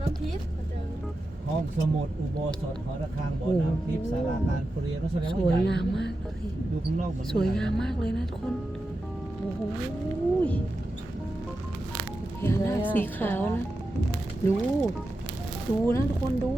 น้ำทิพย์เขาเจอห้องสมุดอุโบสถหอระฆังโบสถ์น้ำทิพย์ศาลาการประเรียนก็แสดงสว่าวยใหญ่งามมากเลย ดูข้างนอกเหมือนสวยงามมากเลยนะทุกคน โอ้โหยพญานาคสีขาวนะ ดู ดูนะทุกคนดู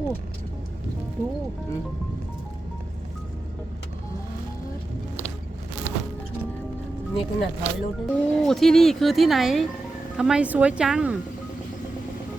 ดูอืมนี่ขนาดถอยรถโอ้ที่นี่คือที่ไหน ทำไมสวยจัง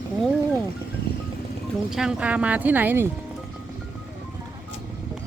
โอ้ ลุงช่างพามาที่ไหนนี่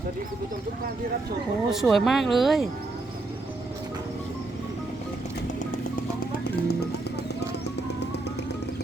สวัสดีคุณผู้ชมทุกท่านที่รับชมโอ้สวยมากเลย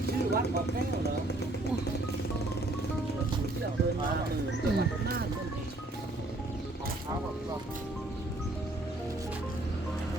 ชื่อวัดบ่อแก้วเหรอเดินมาหนึ่งจังหวัดน่านนั่นเอง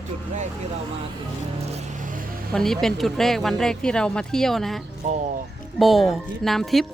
จุดแรกที่เรามาถึงวันนี้เป็นจุดแรกวันแรกที่เรามาเที่ยวนะฮะบ่อบ่อน้ำทิพย์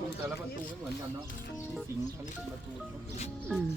ตูแต่ละประตูไม่เหมือนกันเนาะที่สิงห์อันนี้เป็นประตูประตูอืม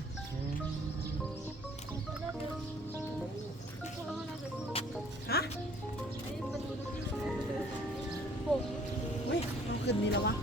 เราขึ้นนี่แล้ววะ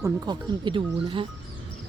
ทุกคนก็ขึ้นไปดูนะฮะ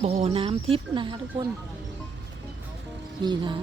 บ่อน้ำทิพย์นะคะทุกคน นี่นะ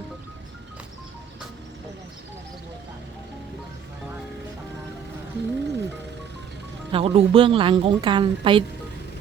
เราดูเบื้องหลังของการไป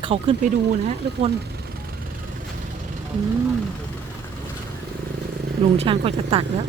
เขาขึ้นไปดูนะฮะทุกคนลุงช่างก็จะตักแล้ว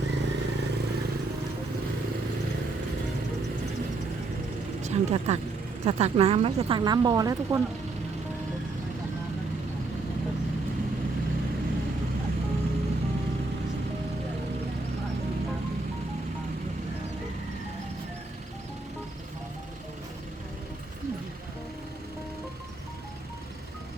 ช่างจะตักจะตักน้ำแล้วจะตักน้ำบ่อแล้วทุกคน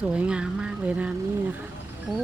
สวยงามมากเลยนะนี่นะคะ โอ้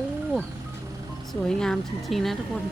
สวยงามจริง ๆ นะทุกคน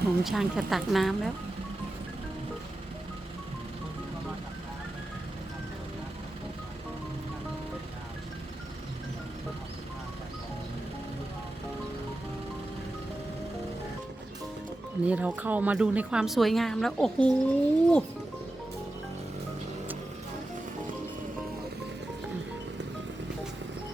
หมงช่างจะตักน้ำแล้วอันนี้เราเข้ามาดูในความสวยงามแล้ว โอ้โห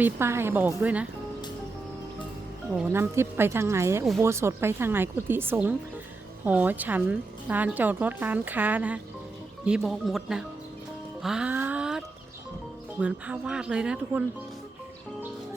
มีป้ายบอกด้วยนะ โอ้น้ำทิพย์ไปทางไหน อุโบสถไปทางไหนกุฏิสงฆ์หอฉันร้านจอดรถร้านค้านะนี่บอกหมดนะวาดเหมือนภาพวาดเลยนะทุกคน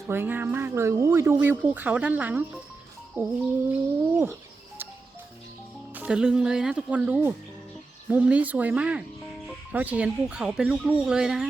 สวยงามมากเลยอุ้ยดูวิวภูเขาด้านหลัง โอ้ตะลึงเลยนะทุกคนดู มุมนี้สวยมาก เราจะเห็นภูเขาเป็นลูกๆเลยนะ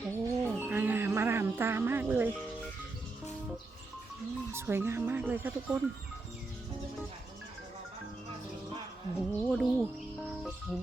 โอ้ อางามอารามตามากเลย สวยงามมากเลยครับทุกคน โอ้ดู โอ้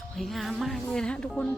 สวยงามมากเลยนะทุกคน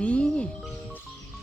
นี่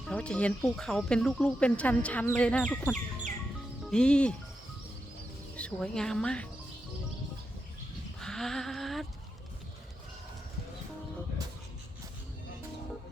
เราจะเห็นภูเขาเป็นลูกๆเป็นชั้นๆเลยนะทุกคน นี่ สวยงามมากพาด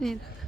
นี่นะ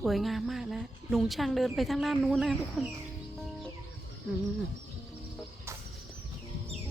สวยงามมากนะลุงช่างเดินไปทางด้านนู้นนะทุกคน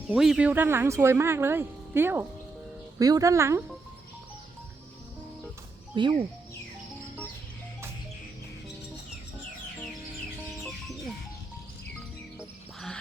อุ้ยวิวด้านหลังสวยมากเลยเดี๋ยว วิวด้านหลัง วิวพา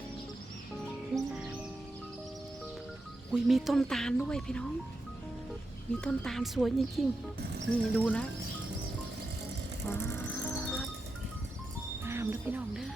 ดอุ้ยมีต้นตาลด้วยพี่น้อง มีต้นตาลสวยจริงๆนี่ดูนะ งามนะพี่น้องนะ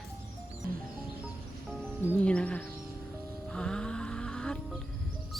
นี่นะคะพาด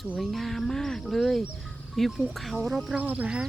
สวยงามมากเลยวิวภูเขารอบๆนะคะ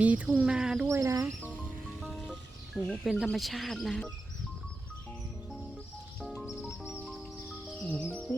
มีทุ่งนาด้วยนะโอ้เป็นธรรมชาตินะโอ้โห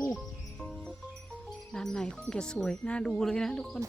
ด้านในคงจะสวยน่าดูเลยนะทุกคน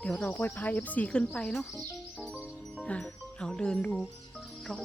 เดี๋ยวเราค่อยพา FC ขึ้นไปเนาะอะ เราเดินดู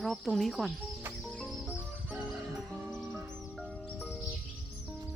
รอบๆตรงนี้ก่อน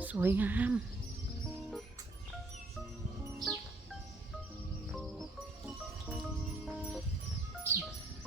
สวยงาม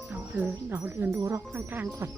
เราเดินเราเดินดูรอบข้างๆก่อน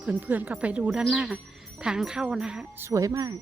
เพื่อนๆก็ไปดูด้านหน้า ทางเข้านะฮะ สวยมาก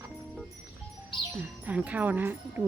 ทางเข้านะ ดู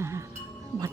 นะวัด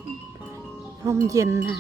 ร่มเย็นนะ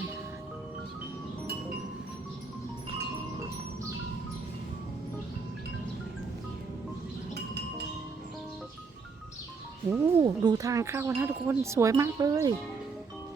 โอ้ดูทางเข้านะทุกคนสวยมากเลย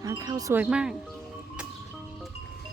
ทางเข้าสวยมาก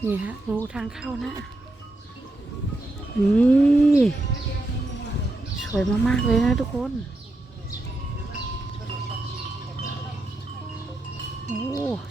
นี่ฮะดูทางเข้านะนี่สวยมากๆเลยนะทุกคน โอ้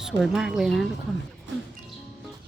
สวยมากเลยนะทุกคน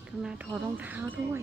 ข้างหน้าถอดรองเท้าด้วย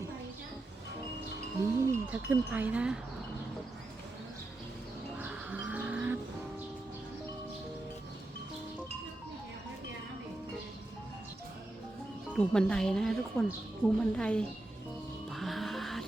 นี่ถ้าขึ้นไปนะดูบันไดนะทุกคน ดูบันไดปาด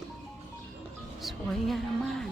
สวยงามมาก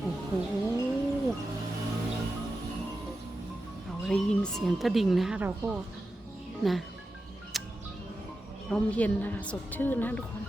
โอ้โห ได้ยินเสียงกระดิ่งนะเราก็นะลมเย็นนะสดชื่นนะทุกคน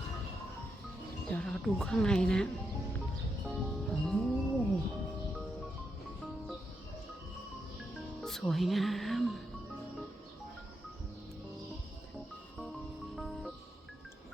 เดี๋ยวเราดูข้างในนะโอ้สวยงาม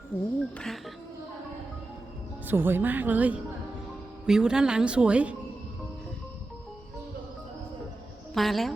โอ้พระ สวยมากเลย วิวด้านหลังสวย มาแล้ว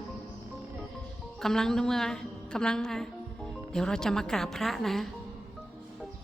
กำลังเมากำลังมา เดี๋ยวเราจะมากราบพระนะ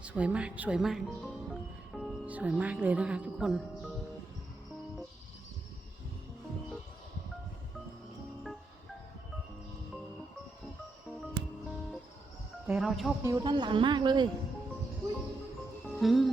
สวยมากสวยมาก สวยมากเลยนะคะ ทุกคน แต่เราชอบวิวด้านหลังมากเลย อืม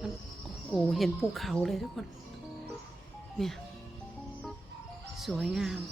มันโอ้โหเห็นภูเขาเลยทุกคน เนี่ย สวยงาม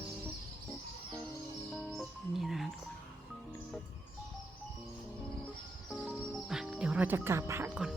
เราจะกราบพระก่อน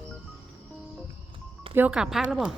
เปียวกราบพระแล้วบอก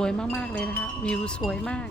วยมาก ๆ เลยนะคะ วิวสวยมาก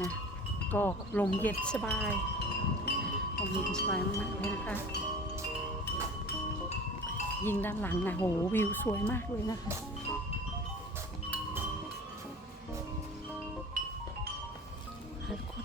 นะก็ลมเย็นสบายลมเย็นสบายมาก ๆ เลยนะคะ ยิงด้านหลังนะโหวิวสวยมากเลยนะคะทุกคน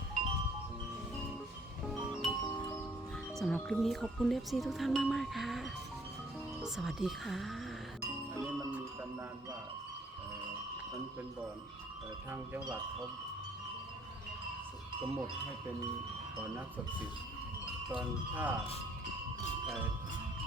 สำหรับคลิปนี้ขอบคุณเอฟซีทุกท่านมาก ๆ ค่ะ สวัสดีค่ะ มันเป็นบ่อนเอ่อทางจังหวัดเขากำหนดให้เป็นบ่อน้ำศักดิ์สิทธิ์ตอนถ้าเอ่อ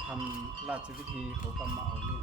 ทำราชพิธีเขาก็มาเอานี่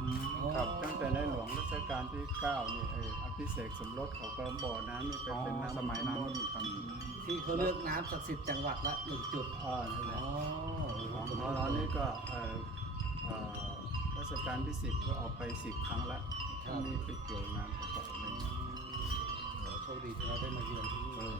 ครับตั้งแต่ในหลวงรัชกาลที่9นี่เอ่ออภิเษกสมรสเขาก็บ่อน้ำนี่เป็นเป็นน้ำสมัยนั้นครับที่เขาเลือกน้ำศักดิ์สิทธิ์จังหวัดละหนึ่งจุดอ่านั่นแหละอ๋อของของเรานี่ก็เอ่อเอ่อรั ชกาลที่สิบก็เอาไปสิบครั้งแล้วทั้งนี้เป็นเกี่ยวงานประกอบเลยโชคดีที่เราได้มาเยือนที่นี่เออ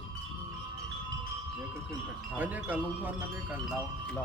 เดี๋ยวก็ขึ้นไปวันนี้กับลุงพลมาด้วยกันเราเรา